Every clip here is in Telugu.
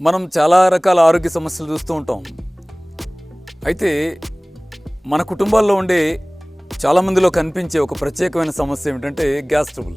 మనం చాలా రకాల ఆరోగ్య సమస్యలు చూస్తూ ఉంటాం. అయితే మన కుటుంబాల్లో ఉండే చాలామందిలో కనిపించే ఒక ప్రత్యేకమైన సమస్య ఏమిటంటే గ్యాస్ ట్రబుల్.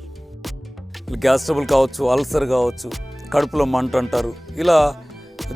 గ్యాస్ ట్రబుల్ కావచ్చు అల్సర్ కావచ్చు కడుపులో మంట అంటారు. ఇలా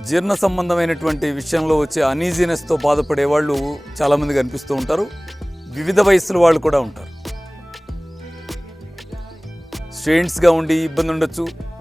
జీర్ణ సంబంధమైనటువంటి విషయంలో వచ్చే అనీజీనెస్తో బాధపడే వాళ్ళు చాలామంది కనిపిస్తూ ఉంటారు. వివిధ వయస్సుల వాళ్ళు కూడా ఉంటారు. స్ట్రెయిన్స్గా ఉండి ఇబ్బంది ఉండొచ్చు.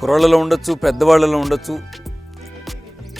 కుర్రాళ్ళలో ఉండొచ్చు పెద్దవాళ్ళలో ఉండొచ్చు.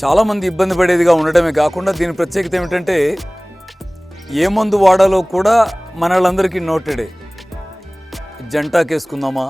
చాలామంది ఇబ్బంది పడేదిగా ఉండటమే కాకుండా దీని ప్రత్యేకత ఏమిటంటే ఏ మందు వాడాలో కూడా మన వాళ్ళందరికీ నోటెడే. జంటాక్ వేసుకుందామా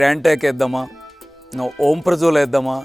ర్యాంటాక్ వేద్దామా ఓం ప్రజోల్ వేద్దామా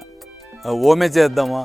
ఓమేజ్ వేద్దామా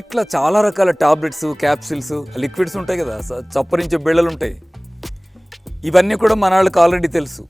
ఇట్లా చాలా రకాల టాబ్లెట్స్ క్యాప్సిల్స్ లిక్విడ్స్ ఉంటాయి కదా చప్పరించే బిళ్ళలు ఉంటాయి ఇవన్నీ కూడా మన వాళ్ళకి ఆల్రెడీ తెలుసు.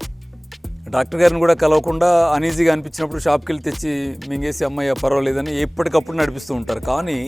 డాక్టర్ గారిని కూడా కలవకుండా అనీజీగా అనిపించినప్పుడు షాప్కి వెళ్ళి తెచ్చి మింగేసి అమ్మాయి పర్వాలేదని ఎప్పటికప్పుడు నడిపిస్తూ ఉంటారు. కానీ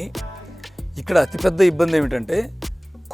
ఇక్కడ అతిపెద్ద ఇబ్బంది ఏమిటంటే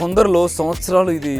కొందరిలో సంవత్సరాలు ఇది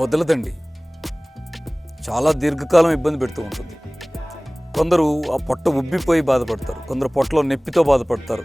వదలదండి. చాలా దీర్ఘకాలం ఇబ్బంది పెడుతూ ఉంటుంది. కొందరు ఆ పొట్ట ఉబ్బిపోయి బాధపడతారు. కొందరు పొట్టలో నొప్పితో బాధపడతారు.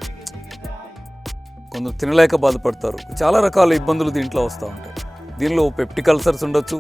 కొందరు తినలేక బాధపడతారు. చాలా రకాల ఇబ్బందులు దీంట్లో వస్తూ ఉంటాయి. దీనిలో పెప్టిక్ అల్సర్స్ ఉండొచ్చు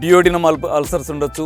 డియోడినమ్ అల్ అల్సర్స్ ఉండొచ్చు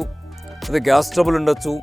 అదే గ్యాస్ ట్రబుల్ ఉండొచ్చు.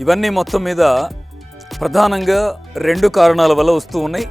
ఇవన్నీ మొత్తం మీద ప్రధానంగా రెండు కారణాల వల్ల వస్తూ ఉన్నాయి.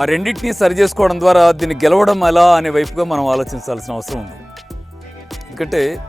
ఆ రెండింటినీ సరి చేసుకోవడం ద్వారా దీన్ని గెలవడం ఎలా అనే వైపుగా మనం ఆలోచించాల్సిన అవసరం ఉంది. ఎందుకంటే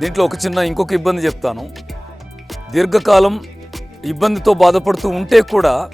దీంట్లో ఒక చిన్న ఇంకొక ఇబ్బంది చెప్తాను. దీర్ఘకాలం ఇబ్బందితో బాధపడుతూ ఉంటే కూడా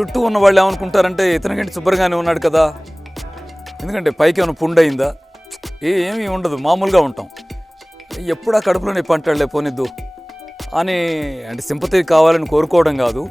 చుట్టూ ఉన్న వాళ్ళు ఏమనుకుంటారంటే ఇతనికంటే శుభ్రంగానే ఉన్నాడు కదా. ఎందుకంటే పైకి ఏమైనా పుండయిందా? ఏమీ ఉండదు మామూలుగా ఉంటాం. ఎప్పుడు ఆ కడుపులో నొప్పి అంటాడులే పోనిద్దు. అని అంటే సింపతి కావాలని కోరుకోవడం కాదు.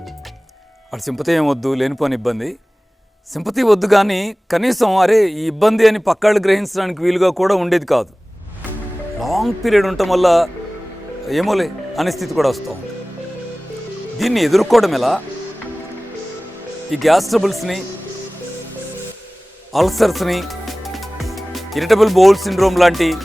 అటు సింపతి ఏం వద్దు లేనిపోని ఇబ్బంది. సింపతి వద్దు కానీ కనీసం అరే ఈ ఇబ్బంది అని పక్కాళ్ళు గ్రహించడానికి వీలుగా కూడా ఉండేది కాదు. లాంగ్ పీరియడ్ ఉండటం వల్ల ఏమోలే అనే స్థితి కూడా వస్తూ ఉంది. దీన్ని ఎదుర్కోవడం ఎలా? ఈ గ్యాస్ ట్రబుల్స్ని అల్సర్స్ని ఇరిటబుల్ బౌల్ సిండ్రోమ్ లాంటి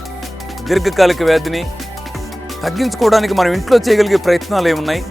దీర్ఘకాలిక వ్యాధిని తగ్గించుకోవడానికి మనం ఇంట్లో చేయగలిగే ప్రయత్నాలు ఏమున్నాయి?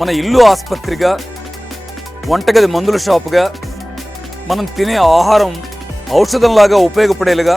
మన ఇల్లు ఆసుపత్రిగా వంటగది మందుల షాపుగా మనం తినే ఆహారం ఔషధంలాగా ఉపయోగపడేలాగా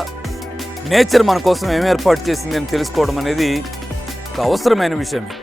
నేచర్ మన కోసం ఏం ఏర్పాటు చేసింది అని తెలుసుకోవడం అనేది ఒక అవసరమైన విషయమే.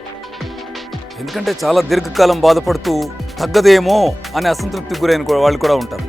ఎందుకంటే చాలా దీర్ఘకాలం బాధపడుతూ తగ్గదేమో అనే అసంతృప్తికి గురైన వాళ్ళు కూడా ఉంటారు.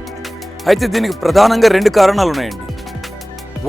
అయితే దీనికి ప్రధానంగా రెండు కారణాలు ఉన్నాయండి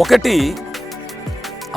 ఒకటి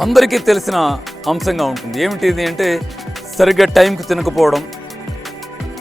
అందరికీ తెలిసిన అంశంగా ఉంటుంది. ఏమిటిది అంటే సరిగ్గా టైంకి తినకపోవడం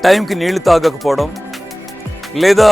టైంకి నీళ్ళు తాగకపోవడం లేదా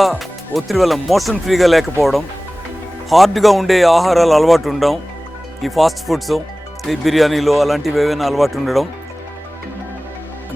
ఒత్తిడి వల్ల మోషన్ ఫ్రీగా లేకపోవడం హార్డ్గా ఉండే ఆహారాలు అలవాటు ఉండడం ఈ ఫాస్ట్ ఫుడ్స్ ఈ బిర్యానీలు అలాంటివి ఏవైనా అలవాటు ఉండడం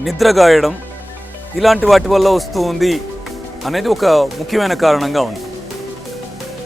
నిద్ర గాయడం ఇలాంటి వాటి వల్ల వస్తూ ఉంది అనేది ఒక ముఖ్యమైన కారణంగా ఉంది.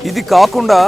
ఇది కాకుండా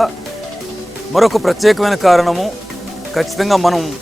మరొక ప్రత్యేకమైన కారణము ఖచ్చితంగా మనం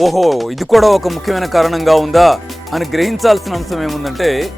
ఓహో ఇది కూడా ఒక ముఖ్యమైన కారణంగా ఉందా అని గ్రహించాల్సిన అంశం ఏముందంటే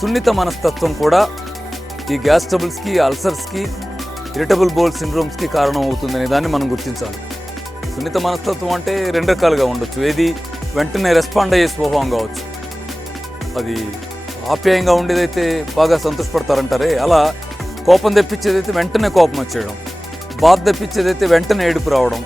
సున్నిత మనస్తత్వం కూడా ఈ గ్యాస్ ట్రబుల్స్కి అల్సర్స్కి ఇరిటబుల్ బోల్ సిండ్రోమ్స్కి కారణం అవుతుందనే దాన్ని మనం గుర్తించాలి. సున్నిత మనస్తత్వం అంటే రెండు రకాలుగా ఉండొచ్చు. ఏది? వెంటనే రెస్పాండ్ అయ్యే స్వభావం కావచ్చు. అది ఆప్యాయంగా ఉండేదైతే బాగా సంతోషపడతారంటారే అలా కోపం తెప్పించేదైతే వెంటనే కోపం వచ్చేయడం. బాధ తెప్పించేదైతే వెంటనే ఏడుపు రావడం.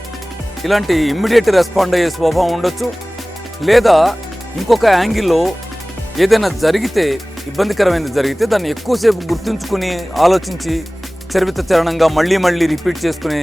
ఇలాంటి ఇమ్మీడియట్ రెస్పాండ్ అయ్యే స్వభావం ఉండొచ్చు. లేదా ఇంకొక యాంగిల్లో ఏదైనా జరిగితే ఇబ్బందికరమైనది జరిగితే దాన్ని ఎక్కువసేపు గుర్తుంచుకుని ఆలోచించి చరిత్ర చరణంగా మళ్ళీ మళ్ళీ రిపీట్ చేసుకునే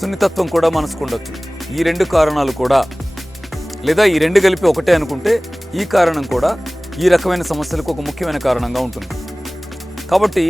సున్నితత్వం కూడా మనసుకుండొచ్చు ఈ రెండు కారణాలు కూడా. లేదా ఈ రెండు కలిపి ఒకటే అనుకుంటే ఈ కారణం కూడా ఈ రకమైన సమస్యలకు ఒక ముఖ్యమైన కారణంగా ఉంటుంది. కాబట్టి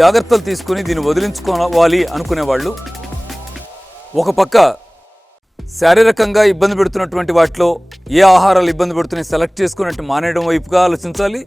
జాగ్రత్తలు తీసుకుని దీన్ని వదిలించుకోవాలి అనుకునే వాళ్ళు ఒక పక్క శారీరకంగా ఇబ్బంది పెడుతున్నటువంటి వాటిలో ఏ ఆహారాలు ఇబ్బంది పెడుతున్నాయి సెలెక్ట్ చేసుకున్నట్టు మానేయడం వైపుగా ఆలోచించాలి.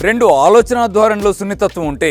రెండు ఆలోచన ద్వారంలో సున్నితత్వం ఉంటే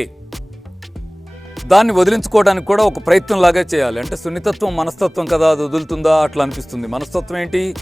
దాన్ని వదిలించుకోవడానికి కూడా ఒక ప్రయత్నం లాగే చేయాలి. అంటే సున్నితత్వం మనస్తత్వం కదా అది వదులుతుందా అట్లా అనిపిస్తుంది. మనస్తత్వం ఏంటి?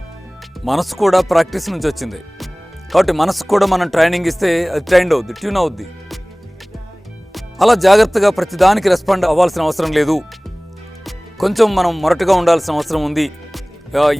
మనసు కూడా ప్రాక్టీస్ నుంచి వచ్చింది. కాబట్టి మనసు కూడా మనం ట్రైనింగ్ ఇస్తే అది ట్రైండ్ అవుద్ది ట్యూన్ అవుద్ది. అలా జాగ్రత్తగా ప్రతిదానికి రెస్పాండ్ అవ్వాల్సిన అవసరం లేదు. కొంచెం మనం మొరటుగా ఉండాల్సిన అవసరం ఉంది.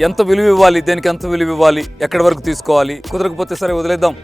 ఎంత విలువ ఇవ్వాలి దేనికి ఎంత విలువ ఇవ్వాలి ఎక్కడి వరకు తీసుకోవాలి కుదరకపోతే సరే వదిలేద్దాం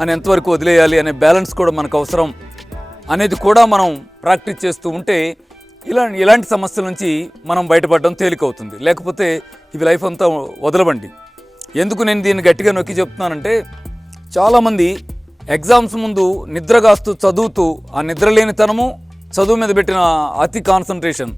అని ఎంతవరకు వదిలేయాలి అనే బ్యాలెన్స్ కూడా మనకు అవసరం అనేది కూడా మనం ప్రాక్టీస్ చేస్తూ ఉంటే ఇలా ఇలాంటి సమస్యల నుంచి మనం బయటపడడం తేలికవుతుంది. లేకపోతే ఇవి లైఫ్ అంతా వదలబండి ఎందుకు నేను దీన్ని గట్టిగా నొక్కి చెప్తున్నానంటే చాలామంది ఎగ్జామ్స్ ముందు నిద్రగాస్తూ చదువుతూ ఆ నిద్రలేనితనము చదువు మీద పెట్టిన అతి కాన్సన్ట్రేషన్.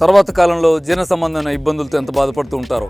తర్వాత కాలంలో జీర్ణ సంబంధమైన ఇబ్బందులతో ఎంత బాధపడుతూ ఉంటారో.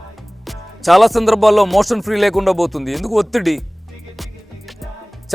చాలా సందర్భాల్లో మోషన్ ఫ్రీ లేకుండా పోతుంది. ఎందుకు ఒత్తిడి?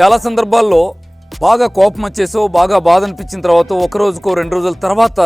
చాలా సందర్భాల్లో బాగా కోపం వచ్చేసో బాగా బాధ అనిపించిన తర్వాత ఒక రోజుకో రెండు రోజుల తర్వాత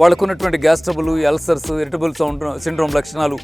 వాళ్ళకు ఉన్నటువంటి గ్యాస్ ట్రబుల్ అల్సర్స్ ఇరిటబుల్ సౌండ్ సిండ్రోమ్ లక్షణాలు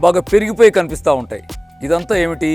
బాగా పెరిగిపోయి కనిపిస్తూ ఉంటాయి. ఇదంతా ఏమిటి?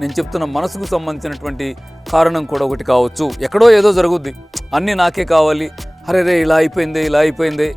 నేను చెప్తున్న మనసుకు సంబంధించినటువంటి కారణం కూడా ఒకటి కావచ్చు. ఎక్కడో ఏదో జరుగుద్ది. అన్నీ నాకే కావాలి. అరే రే ఇలా అయిపోయిందే ఇలా అయిపోయిందే.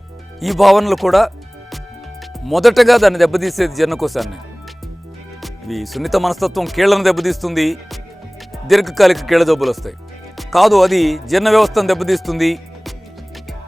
ఈ భావనలు కూడా మొదటగా దాన్ని దెబ్బతీసేది జీర్ణకోశాన్ని. ఇవి సున్నిత మనస్తత్వం కీళ్ళను దెబ్బతీస్తుంది దీర్ఘకాలిక కీళ్ళ జబ్బులు వస్తాయి. కాదు అది జీర్ణ వ్యవస్థను దెబ్బతీస్తుంది.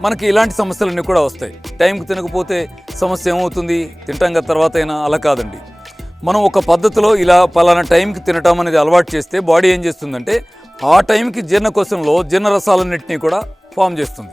మనకి ఇలాంటి సమస్యలన్నీ కూడా వస్తాయి. టైంకి తినకపోతే సమస్య ఏమవుతుంది? తింటాం కదా తర్వాత అయినా అలా కాదండి. మనం ఒక పద్ధతిలో ఇలా పలానా టైంకి తినటం అనేది అలవాటు చేస్తే బాడీ ఏం చేస్తుందంటే ఆ టైంకి జీర్ణకోశంలో జీర్ణరసాలన్నింటినీ కూడా ఫామ్ చేస్తుంది.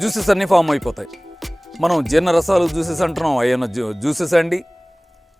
జ్యూసెస్ అన్నీ ఫామ్ అయిపోతాయి. మనం జీర్ణ రసాలు జ్యూసెస్ అంటున్నాం. అయ్యన్న జ్యూసెస్ అండి.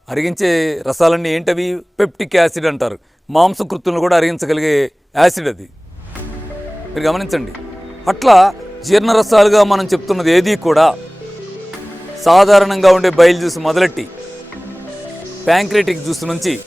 అరిగించే రసాలన్నీ ఏంటవి? పెప్టిక్ యాసిడ్ అంటారు. మాంసకృతులను కూడా అరిగించగలిగే యాసిడ్ అది. మీరు గమనించండి. అట్లా జీర్ణరసాలుగా మనం చెప్తున్నది ఏది కూడా సాధారణంగా ఉండే బయలు జ్యూస్ మొదలెట్టి ప్యాంక్రేటిక్ జ్యూస్ నుంచి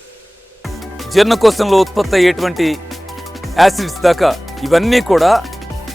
జీర్ణకోశంలో ఉత్పత్తి అయ్యేటువంటి యాసిడ్స్ దాకా ఇవన్నీ కూడా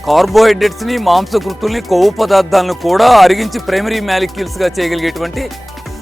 కార్బోహైడ్రేట్స్ని మాంసకృతుల్ని కొవ్వు పదార్థాలను కూడా అరిగించి ప్రైమరీ మ్యాలిక్యూల్స్గా చేయగలిగేటువంటి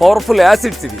పవర్ఫుల్ యాసిడ్స్ ఇవి.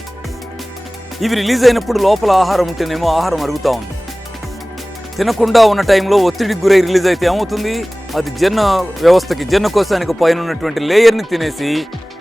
ఇవి రిలీజ్ అయినప్పుడు లోపల ఆహారం ఉంటేనేమో ఆహారం అరుగుతూ ఉంది. తినకుండా ఉన్న టైంలో ఒత్తిడికి గురై రిలీజ్ అయితే ఏమవుతుంది? అది జీర్ణ వ్యవస్థకి జీర్ణకోశానికి పైన ఉన్నటువంటి లేయర్ని తినేసి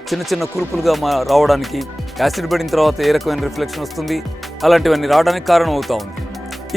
చిన్న చిన్న కురుపులుగా మా రావడానికి యాసిడ్ పడిన తర్వాత ఏ రకమైన రిఫ్లెక్షన్ వస్తుంది? అలాంటివన్నీ రావడానికి కారణం అవుతా ఉంది.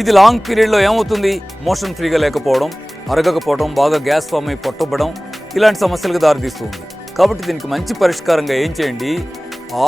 ఇది లాంగ్ పీరియడ్లో ఏమవుతుంది? మోషన్ ఫ్రీగా లేకపోవడం అరగకపోవడం బాగా గ్యాస్ ఫామ్ అయి పొట్టబడం ఇలాంటి సమస్యలకు దారితీస్తుంది. కాబట్టి దీనికి మంచి పరిష్కారంగా ఏం చేయండి?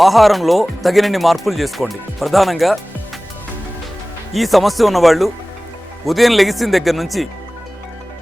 ఆహారంలో తగినన్ని మార్పులు చేసుకోండి. ప్రధానంగా ఈ సమస్య ఉన్నవాళ్ళు ఉదయం లెగిసిన దగ్గర నుంచి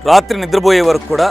రాత్రి నిద్రపోయే వరకు కూడా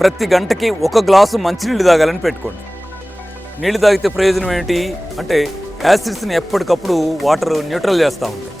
ప్రతి గంటకి ఒక గ్లాసు మంచినీళ్ళు తాగాలని పెట్టుకోండి. నీళ్ళు తాగితే ప్రయోజనం ఏంటి? అంటే యాసిడ్స్ని ఎప్పటికప్పుడు వాటర్ న్యూట్రల్ చేస్తూ ఉంటాయి.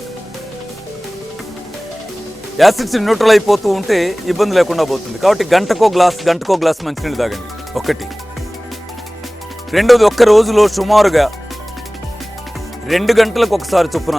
యాసిడ్స్ న్యూట్రల్ అయిపోతూ ఉంటే ఇబ్బంది లేకుండా పోతుంది. కాబట్టి గంటకో గ్లాస్ గంటకో గ్లాస్ మంచినీళ్ళు తాగండి. ఒకటి. రెండవది ఒక్క రోజులో సుమారుగా రెండు గంటలకు ఒకసారి చొప్పున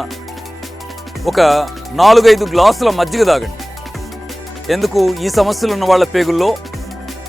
ఒక నాలుగైదు గ్లాసుల మజ్జిగ తాగండి. ఎందుకు? ఈ సమస్యలు ఉన్న వాళ్ళ పేగుల్లో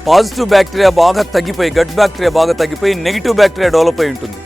పాజిటివ్ బ్యాక్టీరియా బాగా తగ్గిపోయి గట్ బ్యాక్టీరియా బాగా తగ్గిపోయి నెగిటివ్ బ్యాక్టీరియా డెవలప్ అయి ఉంటుంది.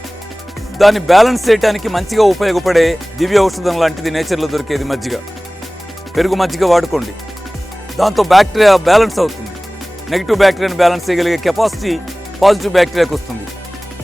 దాన్ని బ్యాలెన్స్ చేయడానికి మంచిగా ఉపయోగపడే దివ్య ఔషధం లాంటిది నేచర్లో దొరికేది మజ్జిగ. పెరుగు మజ్జిగ వాడుకోండి. దాంతో బ్యాక్టీరియా బ్యాలెన్స్ అవుతుంది. నెగిటివ్ బ్యాక్టీరియాని బ్యాలెన్స్ చేయగలిగే కెపాసిటీ పాజిటివ్ బ్యాక్టీరియాకి వస్తుంది.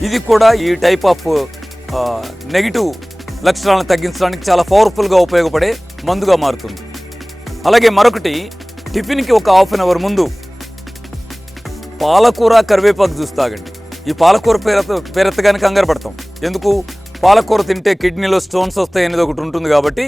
ఇది కూడా ఈ టైప్ ఆఫ్ నెగిటివ్ లక్షణాలను తగ్గించడానికి చాలా పవర్ఫుల్గా ఉపయోగపడే మందుగా మారుతుంది. అలాగే మరొకటి టిఫిన్కి ఒక హాఫ్ అన్ అవర్ ముందు పాలకూర కరివేపాకు జ్యూస్ తాగండి. ఈ పాలకూర పేరెత్త పేరెత్తగానే కంగారు పడతాం. ఎందుకు? పాలకూర తింటే కిడ్నీలో స్టోన్స్ వస్తాయి అనేది ఒకటి ఉంటుంది కాబట్టి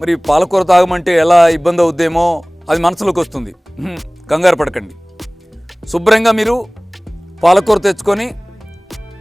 మరి పాలకూర తాగమంటే ఎలా ఇబ్బంది అవుద్దేమో అది మనసులోకి వస్తుంది. కంగారు పడకండి. శుభ్రంగా మీరు పాలకూర తెచ్చుకొని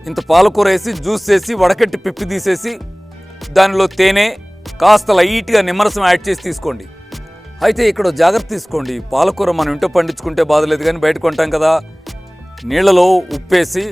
ఇంత పాలకూర వేసి జ్యూస్ చేసి వడకట్టి పిప్పి తీసేసి దానిలో తేనె కాస్త లైట్గా నిమ్మరసం యాడ్ చేసి తీసుకోండి. అయితే ఇక్కడ జాగ్రత్త తీసుకోండి. పాలకూర మనం ఇంట్లో పండించుకుంటే బాధలేదు కానీ బయట కొంటాం కదా. నీళ్ళలో ఉప్పేసి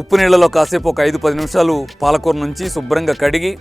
ఉప్పు నీళ్ళలో కాసేపు ఒక ఐదు పది నిమిషాలు పాలకూర నుంచి శుభ్రంగా కడిగి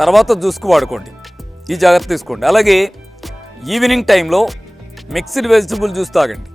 తర్వాత జ్యూస్కు వాడుకోండి. ఈ జాగ్రత్త తీసుకోండి. అలాగే ఈవినింగ్ టైంలో మిక్స్డ్ వెజిటబుల్ జ్యూస్ తాగండి.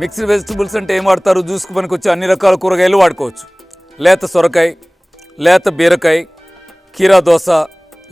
మిక్స్డ్ వెజిటబుల్స్ అంటే ఏం వాడతారు? జ్యూస్కి పనికొచ్చే అన్ని రకాల కూరగాయలు వాడుకోవచ్చు. లేత సొరకాయ లేత బీరకాయ కీరా దోశ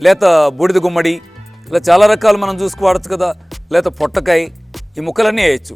లేత బూడిద గుమ్మడి ఇలా చాలా రకాలు మనం జ్యూస్కి వాడచ్చు కదా. లేత పొట్టకాయ ఈ ముక్కలన్నీ వేయచ్చు.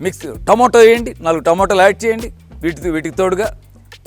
మిక్స్ టమాటో వేయండి నాలుగు టమాటాలు యాడ్ చేయండి. వీటికి వీటికి తోడుగా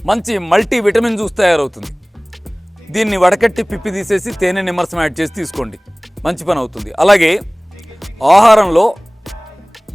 మంచి మల్టీ విటమిన్ జ్యూస్ తయారవుతుంది. దీన్ని వడకట్టి పిప్పి తీసేసి తేనె నిమ్మరసం యాడ్ చేసి తీసుకోండి. మంచి పని అవుతుంది. అలాగే ఆహారంలో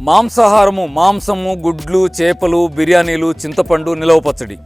మాంసాహారము మాంసము గుడ్లు చేపలు బిర్యానీలు చింతపండు నిలవ పచ్చడి.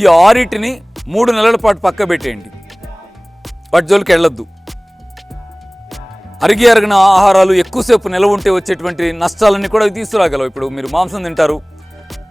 ఈ ఆరిటిని మూడు నెలల పాటు పక్క పెట్టేయండి. వాటి జోలికి వెళ్ళొద్దు. అరిగి అరిగిన ఆహారాలు ఎక్కువసేపు నిలవ ఉంటే వచ్చేటువంటి నష్టాలన్నీ కూడా తీసుకురాగలవు. ఇప్పుడు మీరు మాంసం తింటారు.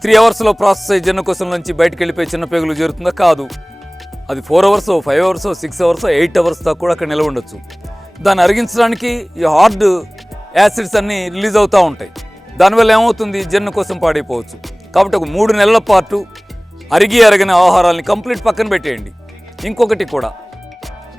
త్రీ అవర్స్లో ప్రాసెస్ అయ్యి జన్న కోసం నుంచి బయటకు వెళ్ళిపోయి చిన్న పేగులు చేరుతుందా? కాదు. అది four hours five hours six hours eight hours దాకా కూడా అక్కడ నిలవ ఉండొచ్చు. దాన్ని అరిగించడానికి ఈ హార్డ్ యాసిడ్స్ అన్నీ రిలీజ్ అవుతూ ఉంటాయి. దానివల్ల ఏమవుతుంది? జన్ను కోసం పాడైపోవచ్చు. కాబట్టి ఒక మూడు నెలల పాటు అరిగి అరిగిన ఆహారాన్ని కంప్లీట్ పక్కన పెట్టేయండి. ఇంకొకటి కూడా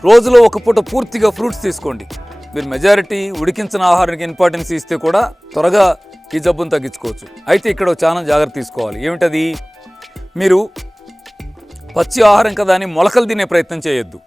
రోజులో ఒక పూట పూర్తిగా ఫ్రూట్స్ తీసుకోండి. మీరు మెజారిటీ ఉడికించిన ఆహారానికి ఇంపార్టెన్స్ ఇస్తే కూడా త్వరగా ఈ జబ్బును తగ్గించుకోవచ్చు. అయితే ఇక్కడ చాలా జాగ్రత్త తీసుకోవాలి. ఏమిటది? మీరు పచ్చి ఆహారం కదా అని మొలకలు తినే ప్రయత్నం చేయొద్దు.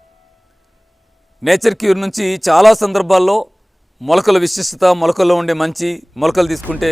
నేచర్ క్యూర్ నుంచి చాలా సందర్భాల్లో మొలకల విశిష్టత మొలకల్లో ఉండే మంచి మొలకలు తీసుకుంటే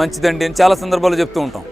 మంచిదండి అని చాలా సందర్భాల్లో చెప్తూ ఉంటాం.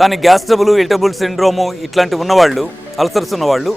కానీ గ్యాస్ ట్రబుల్ ఇటబుల్ సిండ్రోము ఇట్లాంటివి ఉన్నవాళ్ళు అల్సర్స్ ఉన్నవాళ్ళు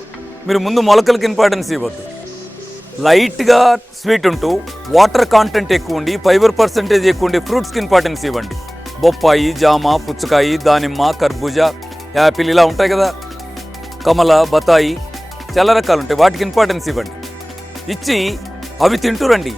మీరు ముందు మొలకలకి ఇంపార్టెన్స్ ఇవ్వద్దు. లైట్గా స్వీట్ ఉంటూ వాటర్ కాంటెంట్ ఎక్కువ ఉండి ఫైబర్ పర్సంటేజ్ ఎక్కువ ఉండి ఫ్రూట్స్కి ఇంపార్టెన్స్ ఇవ్వండి. బొప్పాయి జామ పుచ్చకాయ దానిమ్మ కర్బూజా యాపిల్ ఇలా ఉంటాయి కదా. కమల బతాయి చాలా రకాలు ఉంటాయి వాటికి ఇంపార్టెన్స్ ఇవ్వండి. ఇచ్చి అవి తింటూరండి.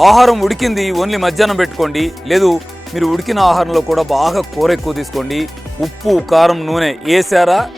ఆహారం ఉడికింది ఓన్లీ మధ్యాహ్నం పెట్టుకోండి. లేదు మీరు ఉడికిన ఆహారంలో కూడా బాగా కూర ఎక్కువ తీసుకోండి. ఉప్పు కారం నూనె వేసారా?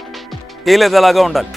వేయలేదలాగా ఉండాలి.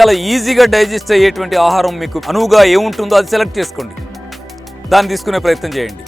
చాలా ఈజీగా డైజెస్ట్ అయ్యేటువంటి ఆహారం మీకు అనువుగా ఏముంటుందో అది సెలెక్ట్ చేసుకోండి. దాన్ని తీసుకునే ప్రయత్నం చేయండి.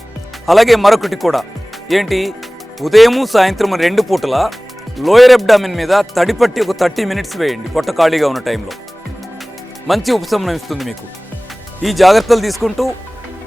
అలాగే మరొకటి కూడా. ఏంటి? ఉదయము సాయంత్రం రెండు పూటల లోయర్ ఎబ్డామిన్ మీద తడిపట్టి ఒక థర్టీ మినిట్స్ వేయండి. పొట్ట ఖాళీగా ఉన్న టైంలో. మంచి ఉపశమనం ఇస్తుంది మీకు. ఈ జాగ్రత్తలు తీసుకుంటూ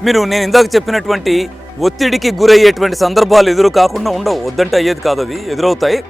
మీరు నేను ఇందాక చెప్పినటువంటి ఒత్తిడికి గురయ్యేటువంటి సందర్భాలు ఎదురు కాకుండా ఉండవు. వద్దంటే అయ్యేది కాదు అది. ఎదురవుతాయి.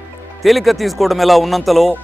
తేలిక తీసుకోవడం ఎలా ఉన్నంతలో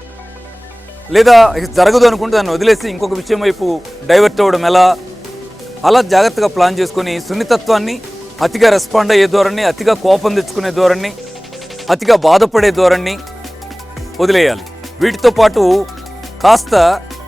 లేదా జరగదు అనుకుంటే దాన్ని వదిలేసి ఇంకొక విషయం వైపు డైవర్ట్ అవ్వడం ఎలా? అలా జాగ్రత్తగా ప్లాన్ చేసుకొని సున్నితత్వాన్ని అతిగా రెస్పాండ్ అయ్యే ధోరణి అతిగా కోపం తెచ్చుకునే ధోరణి అతిగా బాధపడే ధోరణి వదిలేయాలి. వీటితో పాటు కాస్త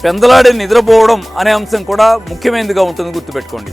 పెందలాడే నిద్రపోవడం అనే అంశం కూడా ముఖ్యమైనదిగా ఉంటుంది గుర్తుపెట్టుకోండి.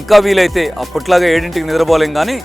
ఇంకా వీలైతే అప్పట్లాగా ఏడింటికి నిద్రపోలేం కానీ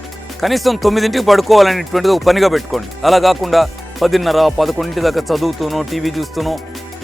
కనీసం తొమ్మిదింటికి పడుకోవాలనేటువంటిది ఒక పనిగా పెట్టుకోండి. అలా కాకుండా పదిన్నర పదకొండింటి దాకా చదువుతూనో టీవీ చూస్తూనో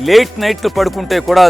లేట్ నైట్లు పడుకుంటే కూడా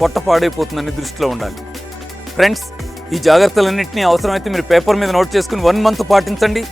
పొట్ట పాడైపోతుందని దృష్టిలో ఉండాలి. ఫ్రెండ్స్ ఈ జాగ్రత్తలన్నింటినీ అవసరమైతే మీరు పేపర్ మీద నోట్ చేసుకుని వన్ మంత్ పాటించండి.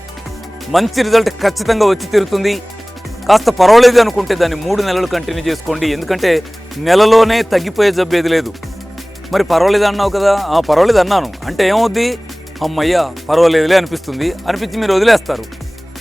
మంచి రిజల్ట్ ఖచ్చితంగా వచ్చి తీరుతుంది. కాస్త పర్వాలేదు అనుకుంటే దాన్ని మూడు నెలలు కంటిన్యూ చేసుకోండి. ఎందుకంటే నెలలోనే తగ్గిపోయే జబ్బు ఏది లేదు. మరి పర్వాలేదు అన్నావు కదా? ఆ పర్వాలేదు అన్నాను. అంటే ఏమవుద్ది? అమ్మయ్యా పర్వాలేదులే అనిపిస్తుంది. అనిపించి మీరు వదిలేస్తారు.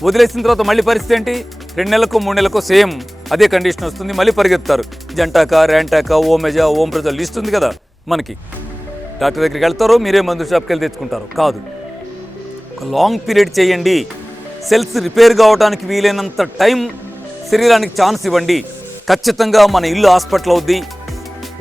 వదిలేసిన తర్వాత మళ్ళీ పరిస్థితి ఏంటి? రెండు నెలలకు మూడు నెలలకు సేమ్ అదే కండిషన్ వస్తుంది. మళ్ళీ పరిగెత్తారు జంటాక ర్యాంటాక ఓమెజా ఓం ప్రజలు లిస్ట్ ఉంది కదా మనకి. డాక్టర్ దగ్గరికి వెళ్తారో మీరే మందు షాప్కి వెళ్ళి తెచ్చుకుంటారు? కాదు. ఒక లాంగ్ పీరియడ్ చేయండి. సెల్స్ రిపేర్ కావడానికి వీలైనంత టైం శరీరానికి ఛాన్స్ ఇవ్వండి. ఖచ్చితంగా మన ఇల్లు హాస్పిటల్ అవుద్ది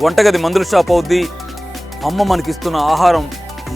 వంటగది మందుల షాప్ అవుద్ది అమ్మ మనకిస్తున్న ఆహారం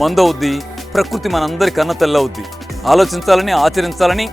మందవుద్ది ప్రకృతి మనందరి కన్న తెల్లవుద్ది ఆలోచించాలని ఆచరించాలని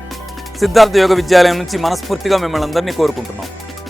సిద్ధార్థ యోగ విద్యాలయం నుంచి మనస్ఫూర్తిగా మిమ్మల్ని అందరినీ కోరుకుంటున్నాం.